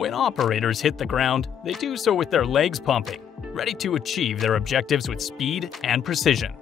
When operators hit the ground, they do so with their legs pumping, ready to achieve their objectives with speed and precision.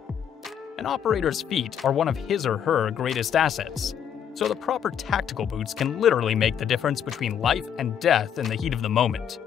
An operator's feet are one of his or her greatest assets, so the proper tactical boots can literally make the difference between life and death in the heat of the moment.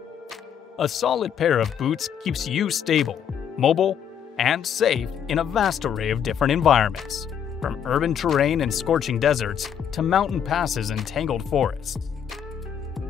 A solid pair of boots keeps you stable, mobile, and safe in a vast array of different environments, from urban terrain and scorching deserts to mountain passes and tangled forests.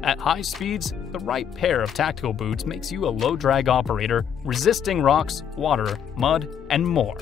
At high speeds, the right pair of tactical boots makes you a low drag operator resisting rocks, water, mud, and more,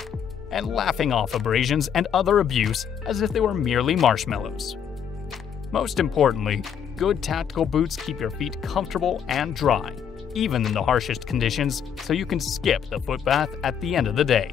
and laughing off abrasions and other abuse as if they were merely marshmallows. Most importantly, good tactical boots keep your feet comfortable and dry, even in the harshest conditions, so you can skip the footbath at the end of the day.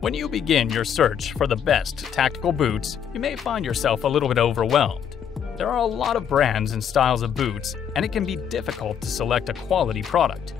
When you begin your search for the best tactical boots, you may find yourself a little bit overwhelmed. There are a lot of brands and styles of boots, and it can be difficult to select a quality product.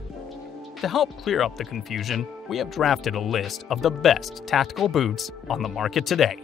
To help clear up the confusion, we have drafted a list of the best tactical boots on the market today.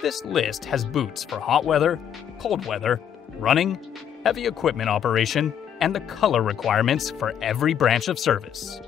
This list has boots for hot weather, cold weather, running, heavy equipment operation, and the color requirements for every branch of service.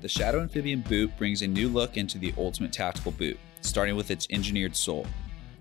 The Shadow Amphibian boot brings a new look into the ultimate tactical boot, starting with its engineered sole.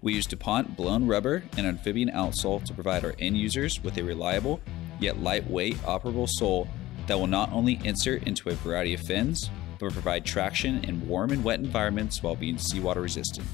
We use DuPont blown rubber and amphibian outsole to provide our end users with a reliable, yet lightweight operable sole that will not only insert into a variety of fins, but provide traction in warm and wet environments while being seawater resistant.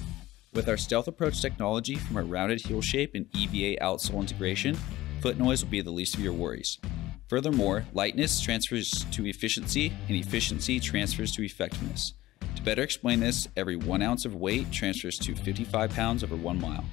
With our stealth approach technology from our rounded heel shape and EVA outsole integration, foot noise will be the least of your worries. Furthermore, lightness transfers to efficiency, and efficiency transfers to effectiveness. To better explain this, every 1 ounce of weight transfers to 55 pounds over 1 mile.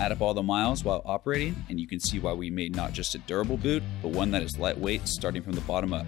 Add up all the miles while operating, and you can see why we made not just a durable boot, but one that is lightweight starting from the bottom up.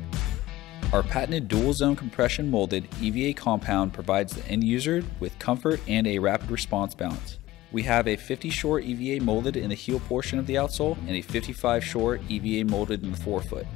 Our patented dual zone compression molded EVA compound provides the end user with comfort and a rapid response balance. We have a 50 Shore EVA molded in the heel portion of the outsole and a 55 Shore EVA molded in the forefoot.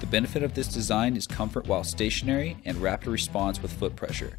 The benefit of this design is comfort while stationary and rapid response with foot pressure.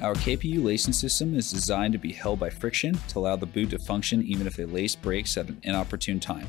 Our KPU lacing system is designed to be held by friction to allow the boot to function even if a lace breaks at an inopportune time.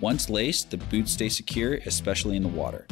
Once laced, the boot stays secure, especially in the water.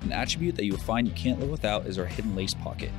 An attribute that you'll find you can't live without is our hidden lace pocket.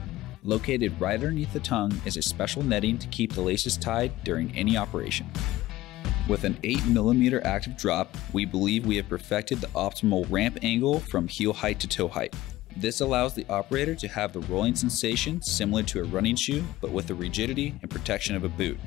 Located right underneath the tongue is a special netting to keep the laces tied during any operation. With an 8mm active drop, we believe we have perfected the optimal ramp angle from heel height to toe height. This allows the operator to have the rolling sensation similar to a running shoe, but with the rigidity and protection of a boot.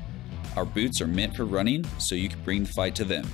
Our boots are meant for running, so you can bring the fight to them.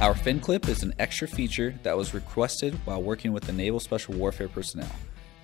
Our fin clip is an extra feature that was requested while working with the Naval Special Warfare personnel.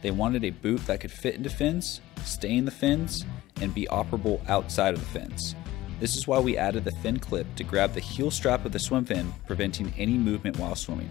They wanted a boot that could fit into fins, stay in the fins, and be operable outside of the fins. This is why we added the fin clip to grab the heel strap of the swim fin, preventing any movement while swimming.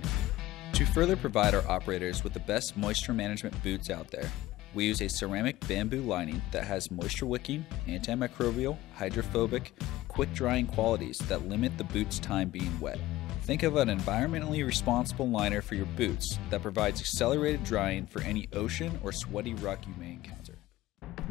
To further provide our operators with the best moisture management boots out there, we use a ceramic bamboo lining that has moisture wicking, antimicrobial, hydrophobic, quick drying qualities that limit the boot's time being wet. Think of an environmentally responsible liner for your boots that provides accelerated drying for any ocean or sweaty rock you may encounter.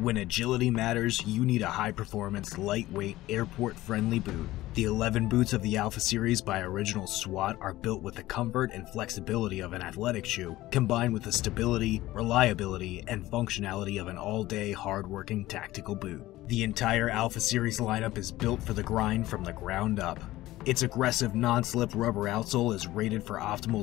When agility matters, you need a high performance, lightweight, airport friendly boot. The 11 boots of the Alpha series by Original SWAT are built with the comfort and flexibility of an athletic shoe, combined with the stability, reliability, and functionality of an all day, hard working tactical boot. The entire Alpha series lineup is built for the grind from the ground up. Its aggressive non-slip rubber outsole is rated for optimal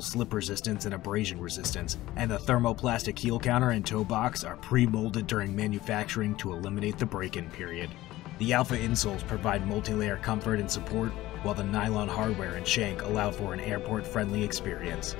slip resistance and abrasion resistance, and the thermoplastic heel counter and toe box are pre-molded during manufacturing to eliminate the break-in period. The Alpha insoles provide multi-layer comfort and support, while the nylon hardware and shank allow for an airport-friendly experience.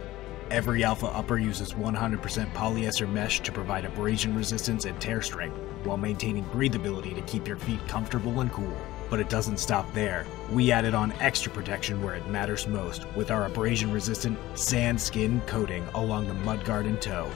Every Alpha upper uses 100% polyester mesh to provide abrasion resistance and tear strength, while maintaining breathability to keep your feet comfortable and cool. But it doesn't stop there. We added on extra protection where it matters most with our abrasion resistant sand skin coating along the mudguard and toe.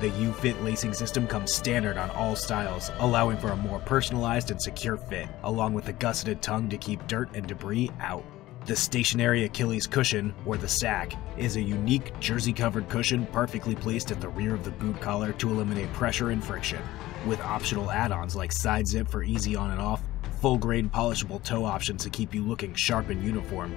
The U-Fit lacing system comes standard on all styles, allowing for a more personalized and secure fit, along with a gusseted tongue to keep dirt and debris out. The stationary Achilles cushion, or the SAC, is a unique jersey covered cushion perfectly placed at the rear of the boot collar to eliminate pressure and friction. With optional add ons like side zip for easy on and off, full grain polishable toe options to keep you looking sharp and uniform,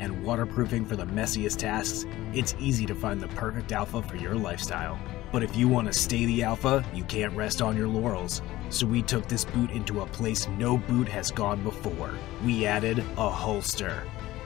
and waterproofing for the messiest tasks, it's easy to find the perfect Alpha for your lifestyle. But if you want to stay the Alpha, you can't rest on your laurels. So we took this boot into a place no boot has gone before. We added a holster.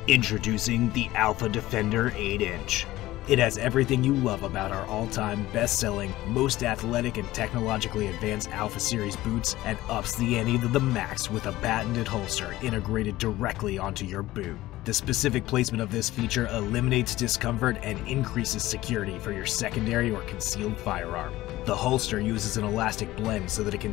Introducing the Alpha Defender 8 inch. It has everything you love about our all time best selling, most athletic, and technologically advanced Alpha Series boots and ups the ante to the max with a patented holster integrated directly onto your boot. The specific placement of this feature eliminates discomfort and increases security for your secondary or concealed firearm. The holster uses an elastic blend so that it can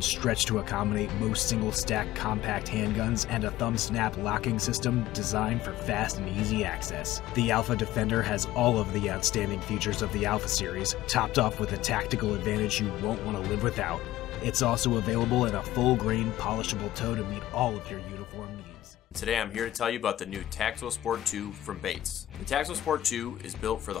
stretch to accommodate most single stack compact handguns and a thumb snap locking system designed for fast and easy access. The Alpha Defender has all of the outstanding features of the Alpha series, topped off with a tactical advantage you won't want to live without. It's also available in a full grain polishable toe to meet all of your uniform needs. Today I'm here to tell you about the new Tactical Sport 2 from Bates. The Tactical Sport 2 is built for the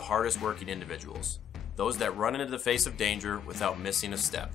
hardest working individuals those that run into the face of danger without missing a step,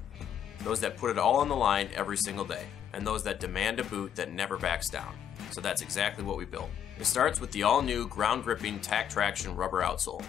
those that put it all on the line every single day, and those that demand a boot that never backs down. So that's exactly what we built. It starts with the all new ground gripping tack traction rubber outsole.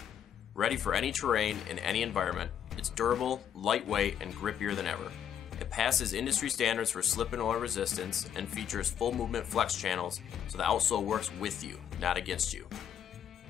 Ready for any terrain in any environment, it's durable, lightweight, and grippier than ever. It passes industry standards for slip and oil resistance and features full movement flex channels so the outsole works with you, not against you.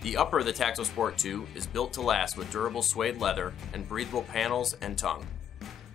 The upper of the Tactical Sport 2 is built to last with durable suede leather and breathable panels and tongue.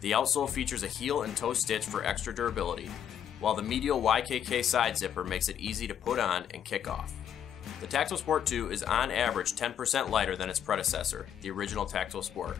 The outsole features a heel and toe stitch for extra durability, while the medial YKK side zipper makes it easy to put on and kick off. The Tactical Sport 2 is on average 10% lighter than its predecessor, the original Tactical Sport,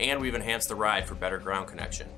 and we've enhanced the ride for better ground connection,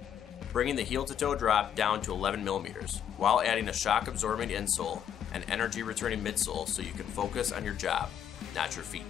bringing the heel to toe drop down to 11 millimeters, while adding a shock absorbing insole and energy returning midsole so you can focus on your job not your feet.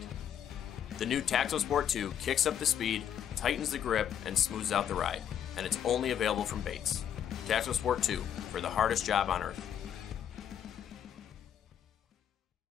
The new Tactical Sport 2 kicks up the speed, tightens the grip, and smooths out the ride, and it's only available from Bates. Tactical Sport 2 for the hardest job on earth.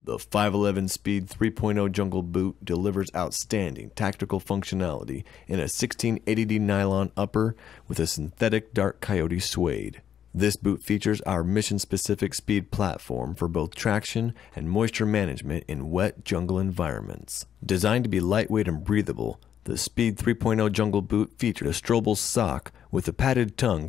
The 511 Speed 3.0 Jungle Boot delivers outstanding tactical functionality in a 1680D nylon upper with a synthetic dark coyote suede. This boot features our mission specific speed platform for both traction and moisture management in wet jungle environments. Designed to be lightweight and breathable, the Speed 3.0 Jungle Boot featured a Strobel sock with a padded tongue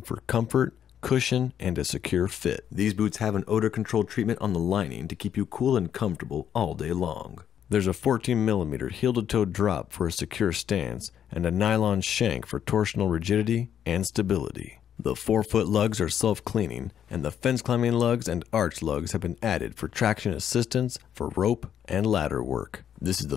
for comfort, cushion, and a secure fit. These boots have an odor control treatment on the lining to keep you cool and comfortable all day long. There's a 14mm heel to toe drop for a secure stance and a nylon shank for torsional rigidity and stability. The forefoot lugs are self cleaning, and the fence climbing lugs and arch lugs have been added for traction assistance for rope and ladder work. This is the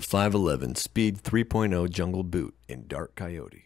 511 Speed 3.0 Jungle Boot in Dark Coyote.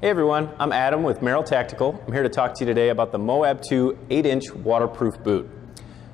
Hey everyone, I'm Adam with Merrell Tactical. I'm here to talk to you today about the Moab 2 8 inch waterproof boot.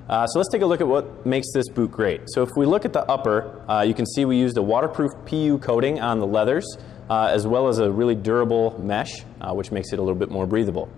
Uh, so let's take a look at what makes this boot great. So if we look at the upper, uh, you can see we used a waterproof PU coating on the leathers, uh, as well as a really durable mesh, uh, which makes it a little bit more breathable.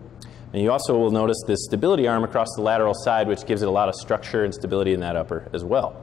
And you also will notice this stability arm across the lateral side, which gives it a lot of structure and stability in that upper as well.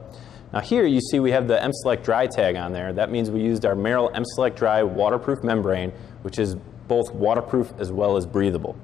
Now here you see we have the M-Select Dry tag on there. That means we used our Merrell M-Select Dry waterproof membrane, which is both waterproof as well as breathable.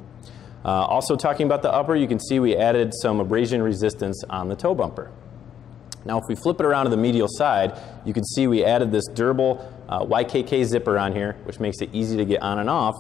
Uh, also talking about the upper, you can see we added some abrasion resistance on the toe bumper. Now if we flip it around to the medial side, you can see we added this durable uh, YKK zipper on here, which makes it easy to get on and off,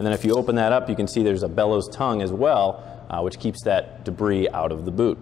and then if you open that up, you can see there's a bellows tongue as well, uh, which keeps that debris out of the boot.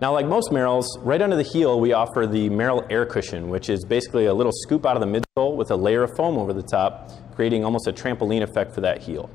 Now, like most Merrells, right under the heel, we offer the Merrell Air Cushion, which is basically a little scoop out of the midsole with a layer of foam over the top, creating almost a trampoline effect for that heel.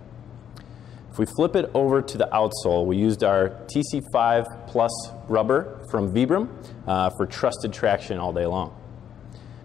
If we flip it over to the outsole, we used our TC5 Plus rubber from Vibram uh, for trusted traction all day long.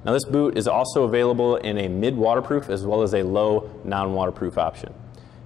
Now this boot is also available in a mid-waterproof as well as a low non-waterproof option.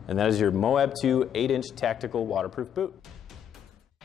And that is your Moab 2 8-inch tactical waterproof boot.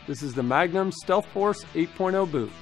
This is the Magnum Stealth Force 8.0 boot.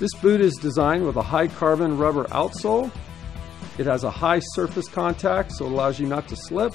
This boot is designed with a high carbon rubber outsole. It has a high surface contact so it allows you not to slip.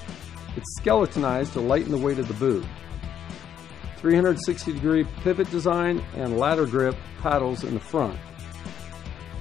It's skeletonized to lighten the weight of the boot. 360 degree pivot design and ladder grip paddles in the front.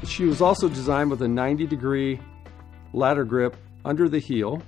Shoe is also designed with a 90 degree ladder grip under the heel.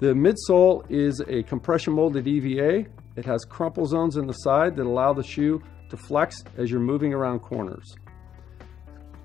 The midsole is a compression molded EVA It has crumple zones in the side that allow the shoe to flex as you're moving around corners.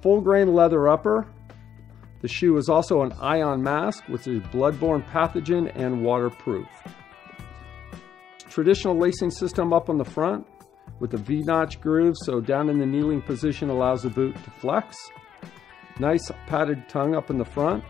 Full grain leather upper. The shoe is also an Ion-Mask, which is bloodborne pathogen and waterproof. Traditional lacing system up on the front with a V-notch groove, so down in the kneeling position allows the boot to flex. Nice padded tongue up in the front.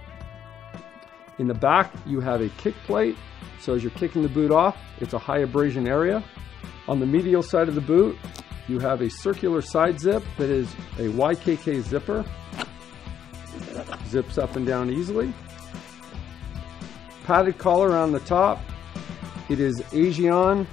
In the back, you have a kick plate, so as you're kicking the boot off, it's a high abrasion area. On the medial side of the boot, you have a circular side zip that is a YKK zipper. Zips up and down easily. Padded collar on the top. It is Agion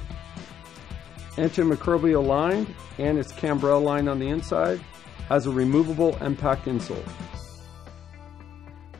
antimicrobial lined and it's Cambrelle lined on the inside. Has a removable impact insole.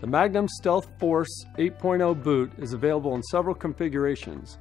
The Magnum Stealth Force 8.0 boot is available in several configurations.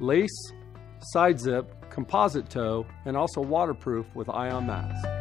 Lace, side zip, composite toe, and also waterproof with Ion-Mask.